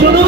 Şunu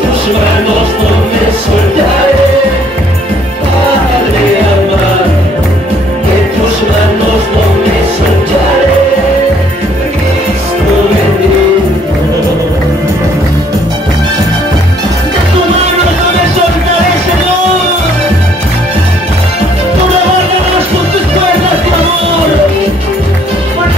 tus manos no me sueltas.